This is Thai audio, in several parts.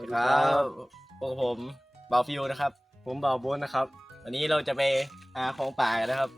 วัสดีครับพวกผมเบาฟิวนะครับ ผมบ่าวโบนนะครับ วันนี้เราจะไปหาของป่ากันนะครับ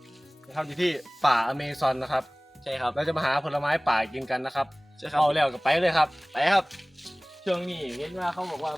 นะครับอยู่ที่ป่าอเมซอนนะครับใช่ครับเราจะมาหาผลไม้ป่ากินกันนะครับใช่ครับเอาแล้วก็ไปเลยครับ ไปครับ ช่วงนี้เห็นว่าเขาบอกว่า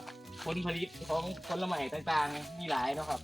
ผลผลิตของผลไม้ต่างๆมีหลายเนาะครับ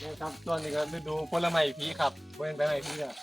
นี่ครับส่วนนี้ก็ฤดูผลไม้พีครับเว้นไปไหนพีเนี่ย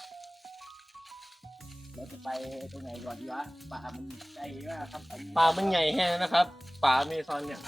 เราจะไปตรงไหนก่อนดีวะป่ามันใกล้มากครับป่ามันใหญ่แห้งนะครับ ป่าอเมซอนเนี่ย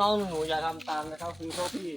น้องๆหนูๆอย่าทำตามนะครับ คือพวกพี่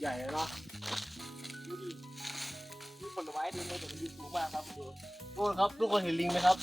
ใหญ่เนาะดูดิมีผลไม้ดูเลยแต่มันดูสูงมากครับดูทุกคนครับ ทุกคนเห็นลิงไหมครับ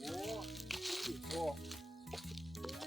โอ้โห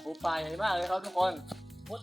โอ้ป่าใหญ่มากเลยครับทุกคนอุ้ย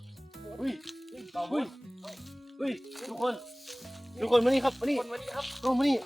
อุ้ยอุ้ย ทุกคน ทุกคนมานี่ครับมานี่คนวันนี้ครับลงมานี่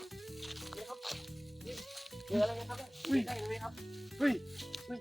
เจออะไรกันครับเนี่ยได้ไหมครับเฮ้ยเฮ้ย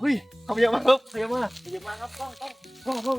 เฮ้ยเขาเยอะมากครับเขาเยอะมากเดี๋ยวมาครับต้องต้องห้องห้อง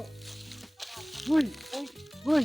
เฮ้ยเฮ้ยเฮ้ย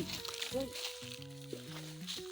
เฮ้ย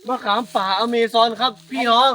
มะขามป่าอเมซอนครับ พี่น้อง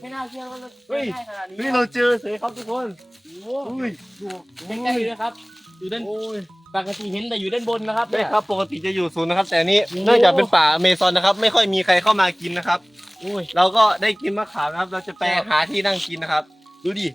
ไม่น่าเชื่อว่าเราเฮ้ยได้ขนาดนี้นี่เราเจอเสยครับทุกคนโอ้โหอุ้ยดูใกล้ๆเลยนะครับ อยู่ด้านโอ้ย ปกติเห็นแต่อยู่ด้านบนนะครับใช่เนี่ย ครับปกติจะอยู่ศูนย์นะครับ แต่อันนี้โอ้ เนื่องจากเป็นป่าอเมซอนนะครับ ไม่ค่อยมีใครเข้ามากินนะครับ อุ้ย เราก็ได้กินมะขามนะครับ เราจะไปหาที่นั่งกินนะครับ ดูดิ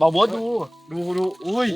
บาโบดดู ดูดูอุ้ย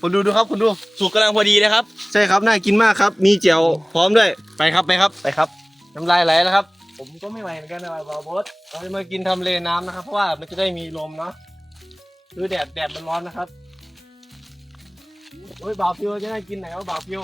คุณดูดูครับคุณดู สุกกำลังพอดีนะครับ ใช่ครับน่ากินมากครับ มีเจียวพร้อมด้วยไปครับไปครับไปครับน้ำลายไหลแล้วครับ ผมก็ไม่ไหวเหมือนกันนะบาโบดเราจะมากินทำเลน้ำนะครับ เพราะว่ามันจะได้มีลมเนาะคือแดดแดดมันร้อนนะครับ โอ้ยบ่าวฟิวจะได้กินไหนวะบ่าวฟิว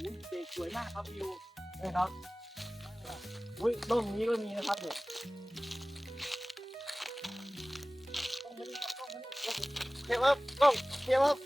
อุ้ยเด็กสวยมากครับวิวใช่ครับอุ้ยต้นนี้ก็มีนะครับเนี่ยเก็บครับต้องเก็บครับ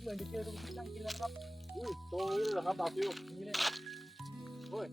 เหมือนจะเจอตรงที่นั่งกินแล้วครับอุ้ยตรงนี้เลยเหรอครับบ่าวฟิวนี่เลยโอ้ย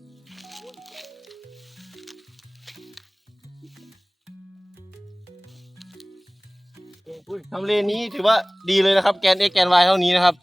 อุ้ยทำเลนี้ถือว่าดีเลยนะครับ แกน x แกน y เท่านี้นะครับ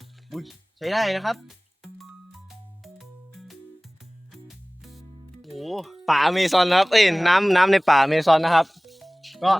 ใช้ได้นะครับโอ้โหป่าอเมซอนนะครับ เอ้ยน้ำน้ำในป่าอเมซอนนะครับ ก็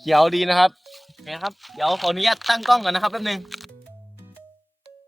เขียวดีนะครับโอเคครับ เดี๋ยวขออนุญาตตั้งกล้องก่อนนะครับแป๊บนึง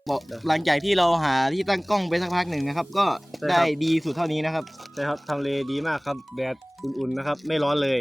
บอกหลังจากที่เราหาที่ตั้งกล้องไปสักพักหนึ่งนะครับ ก็ใช่ครับได้ดีสุดเท่านี้นะครับใช่ครับทำเลดีมากครับแดดอุ่นๆนะครับ ไม่ร้อนเลย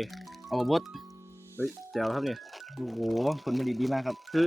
เอาบดเฮ้ยแจ๋วครับเนี่ย โอ้โหผลผลิตดีมากครับ คือ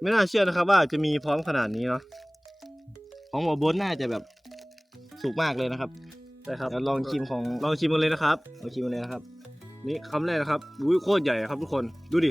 ไม่น่าเชื่อนะครับ ว่าจะมีพร้อมขนาดนี้เนาะของหมอบดน่าจะแบบสุกมากเลยนะครับใช่ครับเดี๋ยวลองชิมของลองชิมกันเลยนะครับลองชิมเลยนะครับ นี่คำแรกนะครับอุ้ยโคตรใหญ่ครับทุกคนดูดิ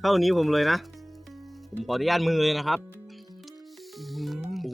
เท่านี้ผมเลยนะผมขออนุญาตมือเลยนะครับโอ้โห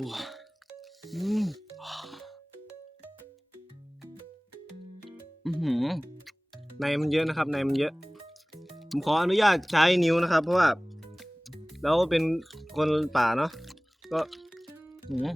อืมอื้อหือในมันเยอะนะครับในมันเยอะ ผมขออนุญาตใช้นิ้วนะครับ เพราะว่าเราเป็นคนป่าเนาะก็อื้อหือ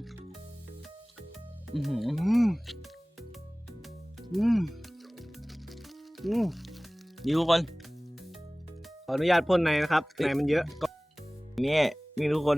อื้อหืออืมอืมอืมนี่ทุกคนขออนุญาตพ่นในนะครับในมันเยอะก็นี่นี่ทุกคน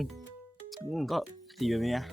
อืมก็สีแบบนี้นะ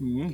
หืม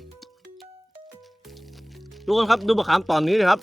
ทุกคนครับดูบะขามตอนนี้เลยครับ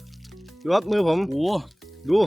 ดูครับมือผมโอ้ดู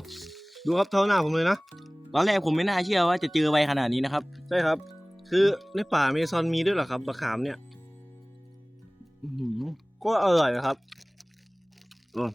ดูครับเท่าหน้าผมเลยนะ ตอนแรกผมไม่น่าเชื่อว่าจะเจอไวขนาดนี้นะครับ ใช่ครับ คือในป่าเมซอนมีด้วยเหรอครับบะขามเนี่ยอื้อหือก็อร่อยนะครับอืม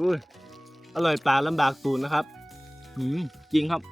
อุ้ยอร่อยป่าลำบากตูนนะครับ หืมจริงครับ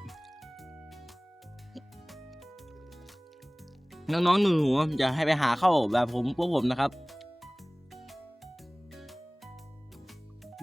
น้องๆหนูๆจะให้ไปหาเข้าวแบบผมพวกผมนะครับ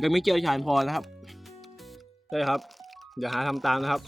ยังไม่เจอชาญพอนะครับใช่ครับอย่าหาทำตามนะครับ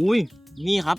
อุ้ยนี่ครับ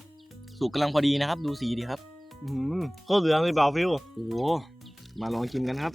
สุกกำลังพอดีนะครับ ดูสีดีครับ อืมโคตรเหลืองเลยเบาฟิวโอ้โหมาลองชิมกันครับ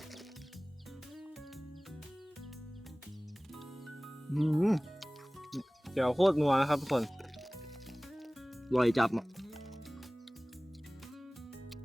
อืมเดี๋ยวโคตรนัวนะครับทุกคนอร่อยจับอะ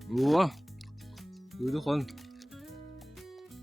โอ้โหดูทุกคน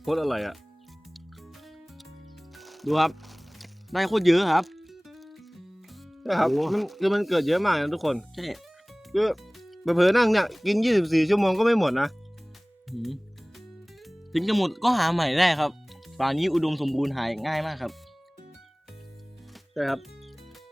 โคตรอร่อยอะ ดูครับ ได้โคตรเยอะครับ ใช่ครับโอ้มันคือมันเกิดเยอะมากนะทุกคนใช่คือเผลอๆนั่งเนี่ยกิน 24 ชั่วโมงก็ไม่หมดนะหืมถึงจะหมดก็หาใหม่ได้ครับป่านี้อุดมสมบูรณ์หายง่ายมากครับ ใช่ครับ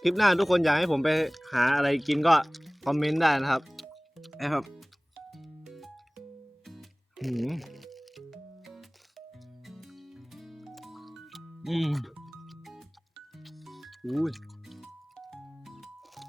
คลิปหน้าทุกคนอยากให้ผมไปหาอะไรกินก็คอมเมนต์ได้นะครับนะครับหืม อืมอุ้ย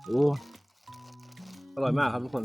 โอ้อร่อยมากครับทุกคน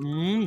อืม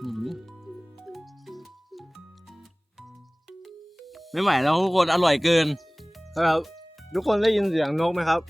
หืมไม่ไหวแล้วทุกคนอร่อยเกินนะครับ ทุกคนได้ยินเสียงนกไหมครับ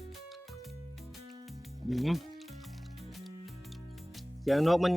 อืม เสียงนกมัน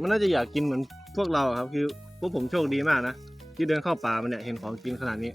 มันน่าจะอยากกินเหมือนพวกเราอะครับ คือพวกผมโชคดีมากนะที่เดินเข้าป่ามันเนี่ยเห็นของกินขนาดนี้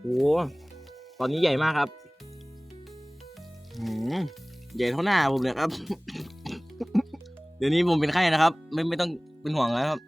โอ้ตอนนี้ใหญ่มากครับหืมใหญ่เท่าหน้าผมเลยครับ เดี๋ยวนี้ผมเป็นไข้นะครับ ไม่ไม่ต้องเป็นห่วงแล้วครับ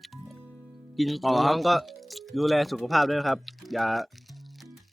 กินต่อคน้รัอบ งๆก็ดูแลสุขภาพด้วยนะครับ อย่า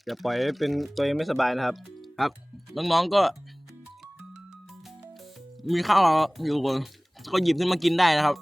อย่าปล่อยให้เป็นตัวเองไม่สบายนะครับ น้องๆก็ มีข้าวอยู่ก่อน ก็หยิบขึ้นมากินได้นะครับ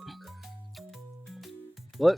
เฮ้ย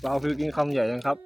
เราฟิวกินคำใหญ่ยังครับ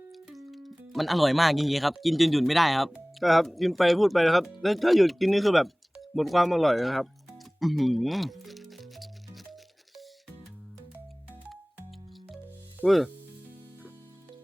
มันอร่อยมากจริงๆครับ กินจนหยุดไม่ได้ครับก็ครับ กินไปพูดไปนะครับแล้วถ้าหยุดกินนี่คือแบบหมดความอร่อยเลยนะครับ อื้อหืออุ้ย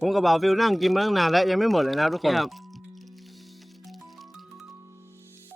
ผมกับบ่าวฟิวนั่งกินมาตั้งนานแล้วยังไม่หมดเลยนะครับทุกคนใช่ครับ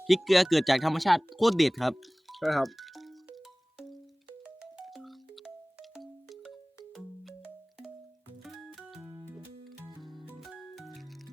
พริกเกลือเกิดจากธรรมชาติโคตรเด็ดครับ ใช่ครับ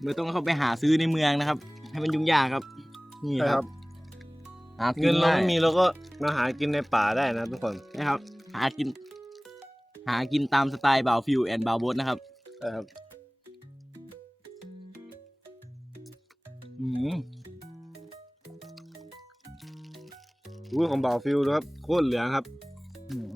ไม่ต้องเข้าไปหาซื้อในเมืองนะครับ ให้มันยุ่งยากครับ นี่ใช่คครัรับบหากิเงินเราด้ไม่มีเราก็มาหากินในป่าได้นะทุกคนนะครับ หากิน หากินตามสไตล์บ่าวฟิวแอนด์บ่าวโบสนะครับใช่ครับอืมอุ้ยของบ่าวฟิวนะครับโคตรเหลืองครับ อืม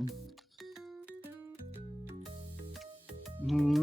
อืม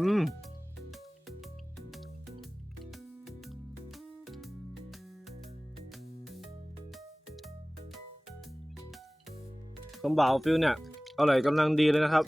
ของบ่าวฟิวเนี่ยอร่อยกำลังดีเลยนะครับ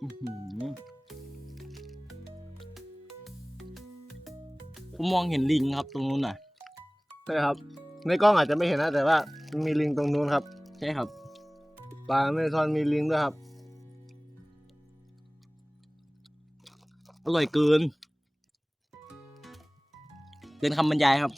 อื้อหือผมมองเห็นลิงครับตรงนู้นน่ะใช่ครับ ในกล้องอาจจะไม่เห็นนะแต่ว่ามันมีลิงตรงนู้นครับ ใช่ครับปลาเมซอนมีลิงด้วยครับ อร่อยเกินเกินคำบรรยายครับ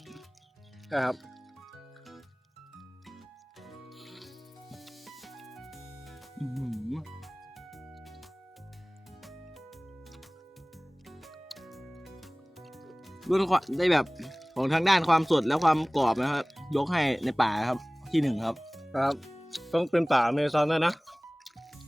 ใช่ครับ อื้อหือด้วยความได้แบบของทางด้านความสดและความกรอบนะครับ ยกให้ในป่าครับที่หนึ่งครับ ครับ ต้องเป็นป่าเมซอนด้วยนะ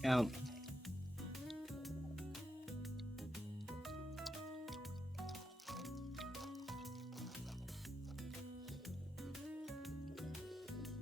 ครับ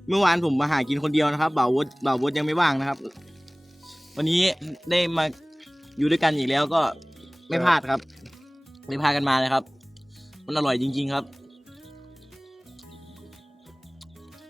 เมื่อวานผมมาหากินคนเดียวนะครับบ่าววดบ่าววดยังไม่ว่างนะครับ วันนี้ได้มาอยู่ด้วยกันอีกแล้วก็ไม่พลาดครับได้พากันมาเลยครับ มันอร่อยจริง ๆ ครับ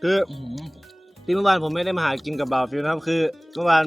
คืออื้อหือที่เมื่อวานผมไม่ได้มาหากินกับบ่าวฟิวนะครับ คือเมื่อวาน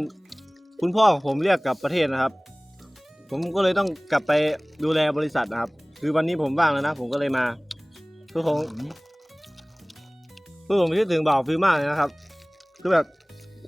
คุณพ่อของผมเรียกกลับประเทศนะครับ ผมก็เลยต้องกลับไปดูแลบริษัทนะครับ คือวันนี้ผมว่างแล้วนะ ผมก็เลยมาคือผมคือผมคิดถึงบ่าวฟิวมากเลยนะครับ คือแบบ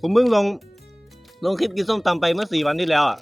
ผมเพิ่งลง ลงคลิปกินส้มตำไปเมื่อสี่วันที่แล้วอะ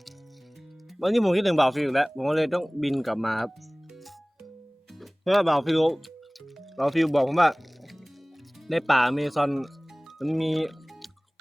วันนี้ผมคิดถึงบ่าวฟิวแล้ว ผมก็เลยต้องบินกลับมาครับ เพราะว่าบ่าวฟิวบ่าวฟิวบอกผมว่า ในป่าเมซอนมันมี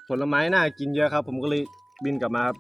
ผลไม้น่ากินเยอะครับ ผมก็เลยบินกลับมาครับ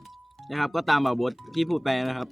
นะครับ ก็ตามบ่าวบดที่พูดไปนะครับ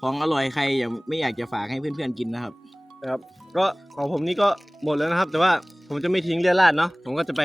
ของอร่อยใครอย่าไม่อยากจะฝากให้เพื่อนๆกินนะครับ นะครับ ก็ของผมนี่ก็หมดแล้วนะครับ แต่ว่าผมจะไม่ทิ้งเรียราดเนาะ ผมก็จะไป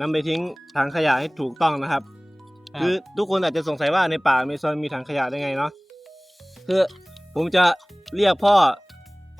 นำไปทิ้งถังขยะให้ถูกต้องนะครับ ครับคือทุกคนอาจจะสงสัยว่าในป่าอเมซอนมีถังขยะได้ไงเนาะคือผมจะเรียกพ่อ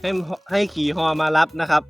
ให้ให้ขี่ฮอมารับนะครับ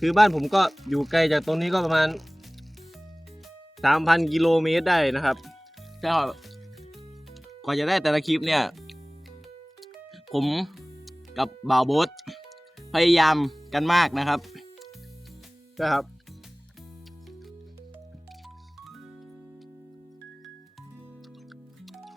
คือบ้านผมก็อยู่ไกลจากตรงนี้ก็ประมาณสามพันกิโลเมตรได้นะครับใช่ครับกว่าจะได้แต่ละคลิปเนี่ย ผมกับบ่าวโบสพยายามกันมากนะครับ นะครับ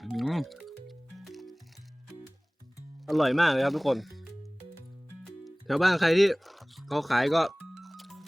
อืมอร่อยมากเลยครับทุกคน แถวบ้านใครที่เขาขายก็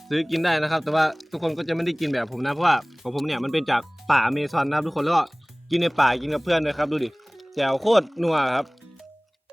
ซื้อกินได้นะครับ แต่ว่าทุกคนก็จะไม่ได้กินแบบผมนะ เพราะว่าของผมเนี่ยมันเป็นจากป่าอเมซอนนะครับทุกคนแล้วก็กินในป่ากินกับเพื่อนเลยครับ ดูดิแจ่วโคตรนัวครับ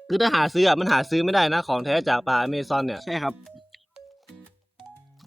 คือถ้าหาซื้ออะมันหาซื้อไม่ได้นะ ของแท้จากป่าอเมซอนเนี่ย ใช่ครับ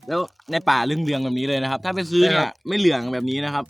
แล้วในป่าเหลืองๆแบบนี้เลยนะครับ ถ้าไปซื้อใช่เนี่ครัยบไม่เหลืองแบบนี้นะครับ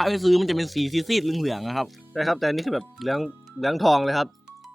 ถ้าไปซื้อมันจะเป็นสีซีดๆเหลืองๆนะครับใช่ครับ แต่อันนี่คือแบบเหลืองเหลืองทองเลยครับ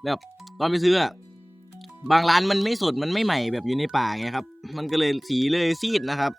แบบตอนไปซื้ออะบางร้านมันไม่สดมันไม่ใหม่แบบอยู่ในป่าไงครับ มันก็เลยสีเลยซีดนะครับ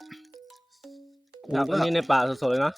ผมครับก็อันนี้ในป่าสดๆเลยเนาะ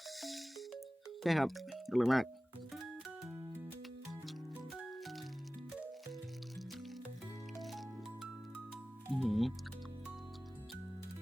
ใช่ครับอร่อยมาก อื้อหือ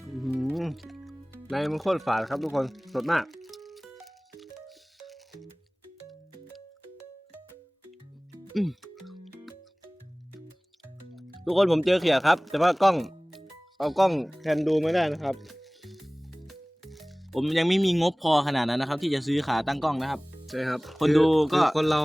อื้อหือในมันโคตรฝาดครับทุกคนสดมาก ทุกคนผมเจอเขียครับ แต่ว่ากล้อง เอากล้องแทนดูไม่ได้นะครับ ผมยังไม่มีงบพอขนาดนั้นนะครับ ที่จะซื้อขาตั้งกล้องนะครับ ใช่ครับคนดูก็คือคนเรา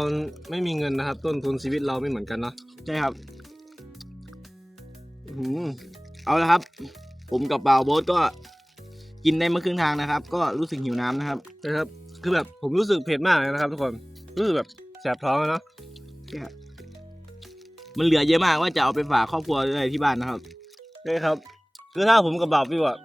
ไม่มีเงินนะครับ ต้นทุนชีวิตเราไม่เหมือนกันเนาะใช่ครับอื้อหือเอาละครับ ผมกับบ่าวโบ๊ทก็ กินได้มาครึ่งทางนะครับ ก็รู้สึกหิวน้ำนะครับใช่ครับ คือแบบผมรู้สึกเผ็ดมากเลยนะครับ ทุกคน รู้สึกแบบแสบท้องอะเนาะ มันเหลือเยอะมากว่าจะเอาไปฝากครอบครัวอะไรที่บ้านนะครับ ใช่ครับ คือถ้าผมกับบ่าวพี่อะ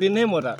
กินให้หมดอะ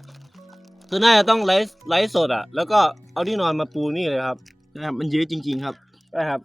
คือน่าจะต้องไลฟ์ไลฟ์สดอะแล้วก็เอาที่นอนมาปูนี่เลยครับนะครับ มันเยอะจริง ๆ ครับใช่ครับ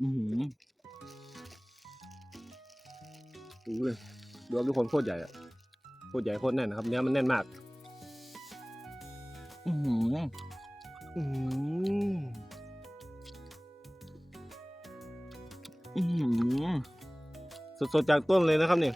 อือหือดูเลยดูครับทุกคนโคตรใหญ่อะ โคตรใหญ่โคตรแน่นนะครับ เนื้อมันแน่นมาก อือหืออืมอือหือสดๆจากต้นเลยนะครับเนี่ย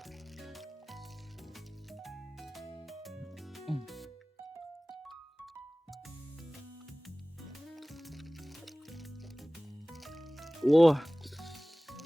โอ้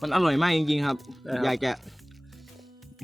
มันอร่อยมากจริงๆครับใช่ครับอยากจะ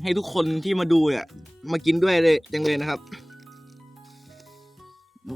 ให้ทุกคนที่มาดูเนี่ย มากินด้วยเลยจังเลยนะครับโอ้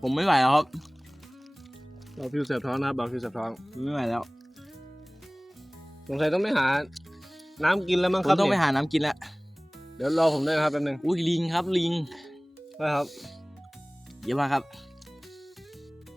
ผมไม่ไหวแล้วครับบ่าวฟิวแสบท้องนะครับบ่าวฟิวแสบท้องไม่ไหวแล้วสงสัยต้องไปหา น้ำกินแล้วมั้งผครัมบต้องไปเนี่ยหาน้ำกินแล้วเดี๋ยวรอผมด้วยนะครับแป๊บนึงอุ้ยลิงครับลิงนะครับเยอะมากครับ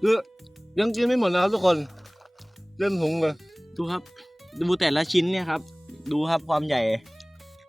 คือยังกินไม่หมดนะครับทุกคน เริ่มถุงเลยดูครับดูแต่ละชิ้นเนี่ยครับ ดูครับความใหญ่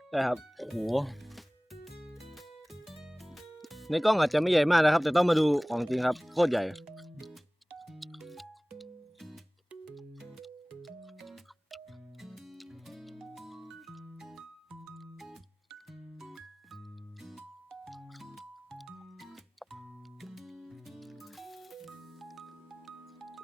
ใช่ครับโอ้โหในกล้องอาจจะไม่ใหญ่มากนะครับ แต่ต้องมาดูของจริงครับโคตรใหญ่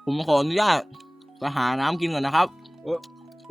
ผมขออนุญาตไปหาน้ำกินก่อนนะครับ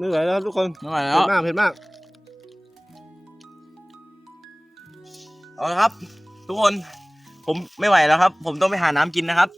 นี่ไหวแล้วครับทุกคนไม่ไหวแล้เผ็วดมากเผ็ดมาก เอาละครับ ทุกคนผมไม่ไหวแล้วครับ ผมต้องไปหาน้ำกินนะครับ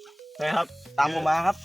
นะครับ ตามผมมาครับ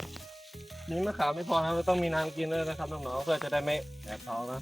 นี่มะขามไม่พอนะครับต้องมีน้ำกินด้วยนะครับน้องๆเพื่อจะได้ไม่แอบท้องนะ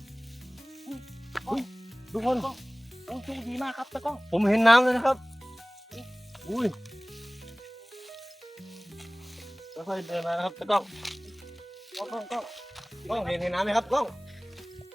ทุกคนโอ้โชคดีมากครับตะก้องผมเห็นน้ำเลยนะครับ อุ้ยค่อยๆเดินมานะครับตะกล้องกล้องกล้องกล้อง กล้องเห็นเห็นน้ำไหมครับกล้อง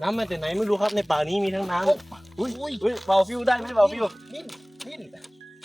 น้ำมาจากไหนไม่รู้ครับในป่านี้มีทั้งน้ำอุ้ยอุ้ยอุ้ยเบาฟิวได้ไหมเบาฟิวนิ่นนิ่น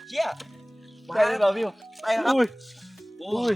เชี่ยได้ไหมเบาฟิวไปแล้วครับอุ้ยอุ้ย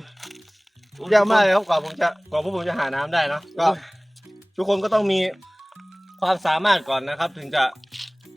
ยากมากเลยครับกว่าผมจะกว่าพวกผมจะหาน้ำได้เนอะก็ทุกคนก็ต้องมีความสามารถก่อนนะครับ ถึงจะ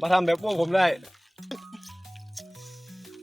มาทำแบบพวกผมได้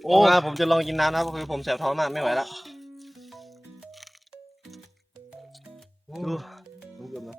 โอ้มาผมจะลองกินน้ำนะครับคือผมแสบท้องมากไม่ไหวแล้ว ดูดูเกือบนะ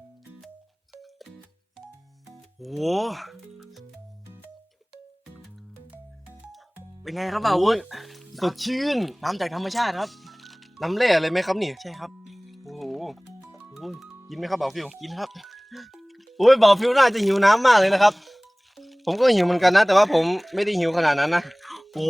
โอ้โหเป็นไงครับบ่าววุฒิสดชื่น น้ำจากธรรมชาติครับ น้ำเล่อะไรไหมครับนี่ ใช่ครับ โอ้โหโอ้ยกินไหมครับเบาฟิวกินครับ โอ้ยเบาฟิวน่าจะหิวน้ำมากเลยนะครับ ผมก็หิวเหมือนกันนะ แต่ว่าผมไม่ได้หิวขนาดนั้นนะโอ้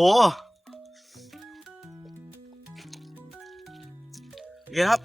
เคครับ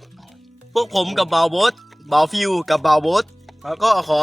พวกผมกับบาวโบส บาวฟิวกับบาวโบสแล้วก็ขอ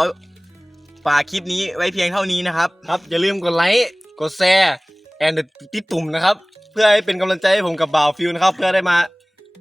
ฝากคลิปนี้ไว้เพียงเท่านี้นะครับ ครับ อย่าลืมกดไลค์กดแชร์แอนด์ติดตุ่มนะครับ เพื่อให้เป็นกำลังใจให้ผมกับบ่าวฟิวนะครับ เพื่อได้มา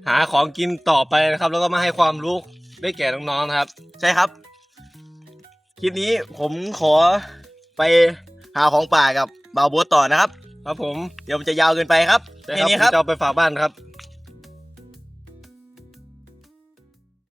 หาของกินต่อไปนะครับ แล้วก็มาให้ความรู้ได้แก่น้องๆนะครับ ใช่ครับ คลิปนี้ผมขอไปหาของป่ากับบาวโบสต่อนะครับ ครับผม เดี๋ยวมันจะยาวเกินไปครับใช่แค่ครับนี้ผมครับ จะเอาไปฝากบ้านครับ